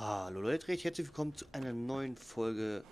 Hallo Leute, recht herzlich willkommen zu einer neuen Folge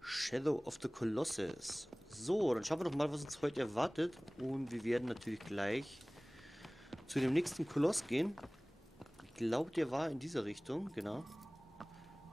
Shadow of the Colossus. So, dann schauen wir doch mal, was uns heute erwartet. Und wir werden natürlich gleich zu dem nächsten Koloss gehen. Ich glaube, der war in dieser Richtung, genau.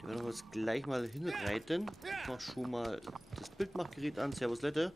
Der werden wir uns gleich mal hinreiten. Ich mache schon mal das Bildmachgerät an. Servus Leute.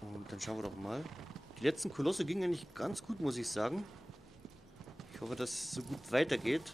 Und dann schauen wir doch mal. Die letzten Kolosse gingen eigentlich ganz gut, muss ich sagen. Ich hoffe, dass es so gut weitergeht.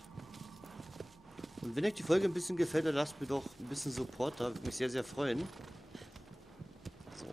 Und wenn euch die Folge ein bisschen gefällt, dann lasst mir doch ein bisschen Support da. Würde mich sehr, sehr freuen. So.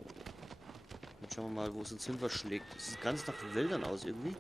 Jetzt schauen wir mal, wo es uns hin verschlägt. Es sieht ganz nach Wäldern aus irgendwie.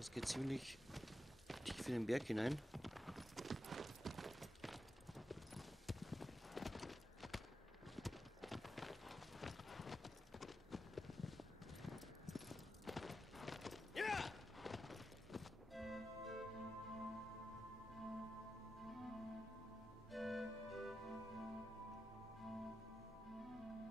Es geht ziemlich tief in den Berg hinein.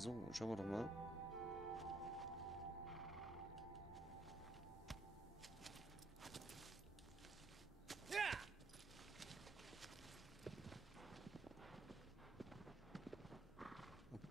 So, schauen wir doch mal.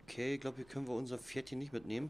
Okay, ich glaube, hier können wir unser Pferd hier nicht mitnehmen.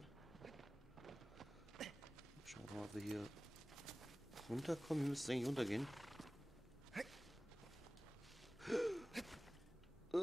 Schauen wir mal, ob wir hier runterkommen. Hier müsste es eigentlich runtergehen. Äh,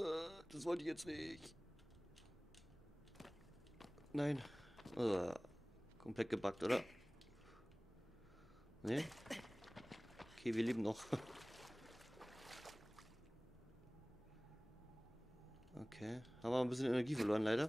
Das wollte ich jetzt nicht. Nein. Uh, komplett gebackt, oder? Nee? Okay, wir leben noch. Okay. Haben wir ein bisschen Energie verloren, leider.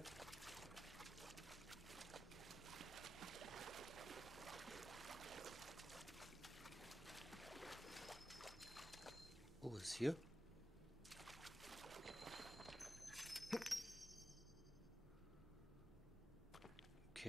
Oh, ist hier?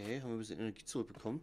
Okay, haben wir ein bisschen Energie zurückbekommen.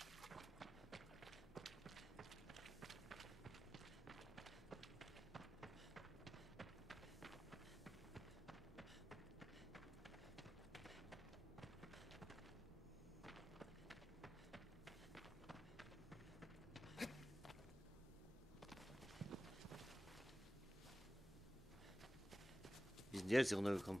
Wie sind die jetzt hier runtergekommen?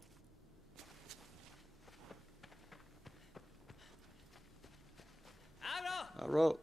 Hallo! Arrow,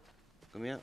komm her.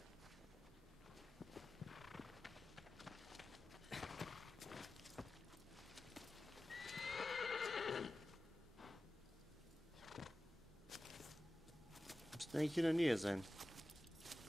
Müssten eigentlich in der Nähe sein.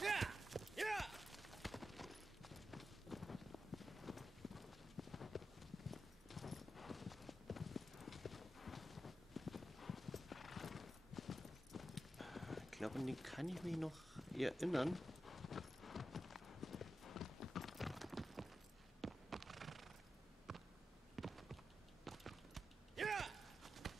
Ja! Ja! Ich glaube, an den kann ich mich noch erinnern.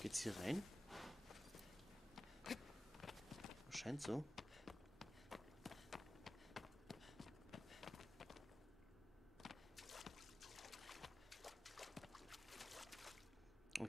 Geht's hier rein? Scheint so.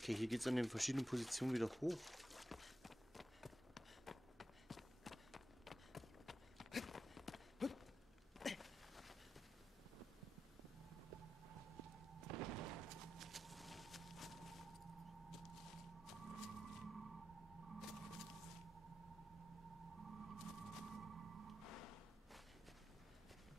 Okay, hier es an den verschiedenen Positionen wieder hoch.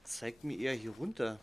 Zeigt mir eher hier runter.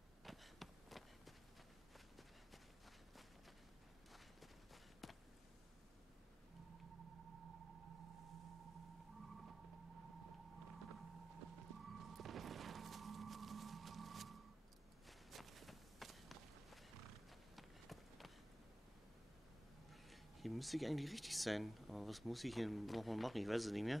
Hier müsste ich eigentlich richtig sein. Aber was muss ich hier nochmal machen? Ich weiß es nicht mehr.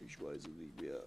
Ich weiß es nicht mehr.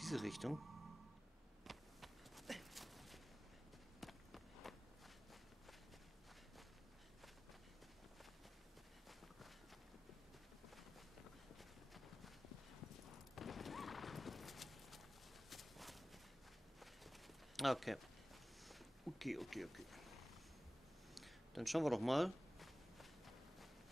Diese Richtung. Okay. Okay, okay, okay. Dann schauen wir doch mal,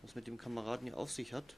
was mit dem Kameraden hier auf sich hat.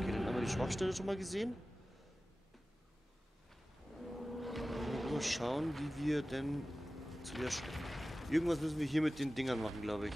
Okay, dann haben wir die Schwachstelle schon mal gesehen. Mal schauen, wie wir denn zu der... Sch Irgendwas müssen wir hier mit den Dingern machen, glaube ich.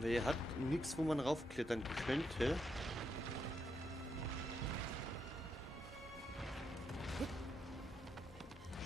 Weil er hat nichts, wo man raufklettern könnte.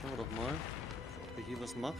Schauen wir doch mal, ob er hier was macht.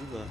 Rüber.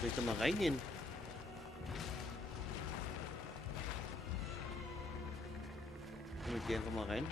Soll ich da mal reingehen? Komm, ich geh einfach mal rein.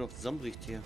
Noch zusammenbricht hier.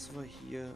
Was war hier?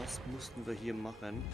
Was mussten wir hier machen?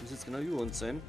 Muss jetzt genau über uns sein.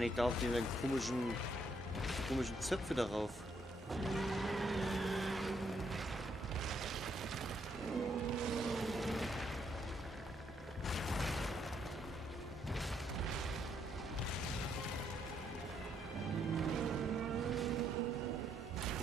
kann ich da auf diese komischen, komischen Zöpfe darauf?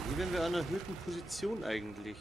Wie werden wir an einer erhöhten Position eigentlich?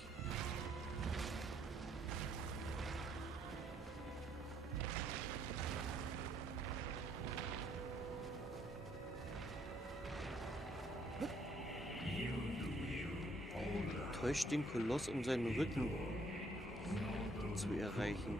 Täuscht den Koloss, um seinen Rücken zu erreichen.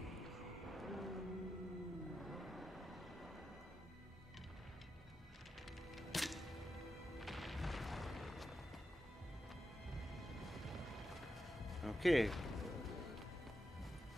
Okay.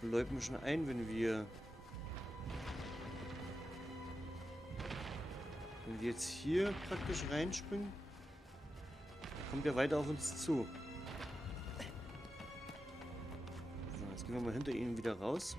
Läuft mir schon ein, wenn wir... Wenn wir jetzt hier praktisch reinspringen, kommt er weiter auf uns zu. Gehen wir mal hinter ihnen wieder raus.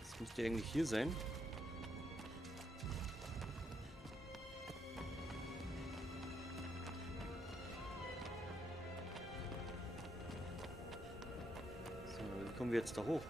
Das müsste eigentlich hier sein. kommen wir jetzt da hoch?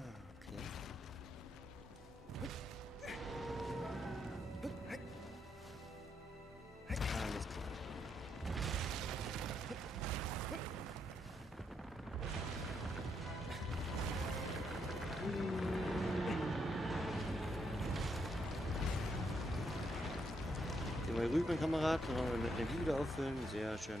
Mal rüber, Kamerad. Dann wollen wir mit Energie wieder auffüllen. Sehr schön.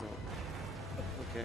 So. Okay.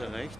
Erreicht.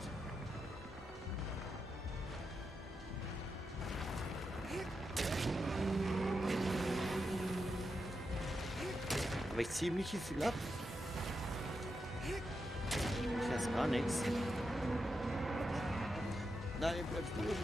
Aber ich ziehe nicht viel ab. Ich weiß gar nichts. Nein, bleib oben.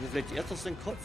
Mir vielleicht erst aus dem Kopf.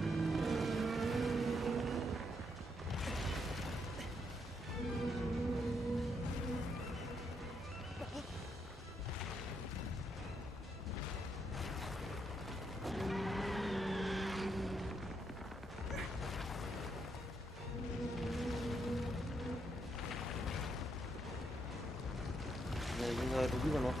Ja, gehen wir drüber noch. Geht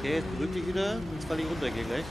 Okay, jetzt beruhig dich wieder. Jetzt falle ich runter, gleich.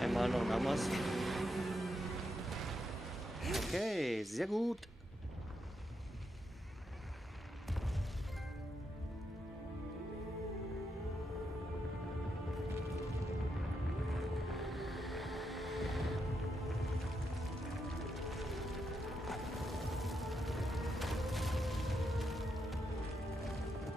Einmal noch Hammers. Okay, sehr gut.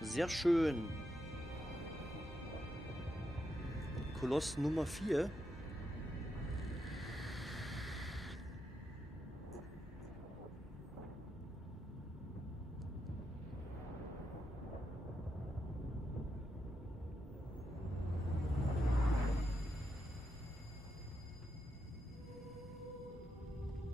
Sehr schön. Koloss Nummer 4.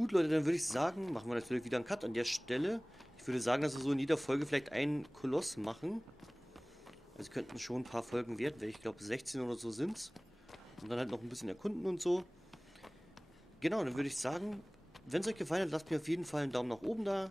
Gut, Leute, dann würde ich sagen, machen wir natürlich wieder einen Cut an der Stelle. Ich würde sagen, dass wir so in jeder Folge vielleicht einen Koloss machen. Also könnten schon ein paar Folgen werden, weil ich glaube 16 oder so sind es. Und dann halt noch ein bisschen erkunden und so. Genau, dann würde ich sagen, wenn es euch gefallen hat, lasst mir auf jeden Fall einen Daumen nach oben da,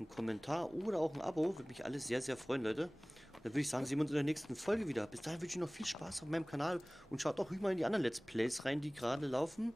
einen Kommentar oder auch ein Abo. Würde mich alles sehr, sehr freuen, Leute. Und dann würde ich sagen, sehen wir uns in der nächsten Folge wieder. Bis dahin wünsche ich noch viel Spaß auf meinem Kanal und schaut auch mal in die anderen Let's Plays rein, die gerade laufen.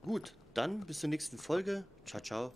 Gut, dann bis zur nächsten Folge. Ciao, ciao.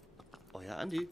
Euer Andi.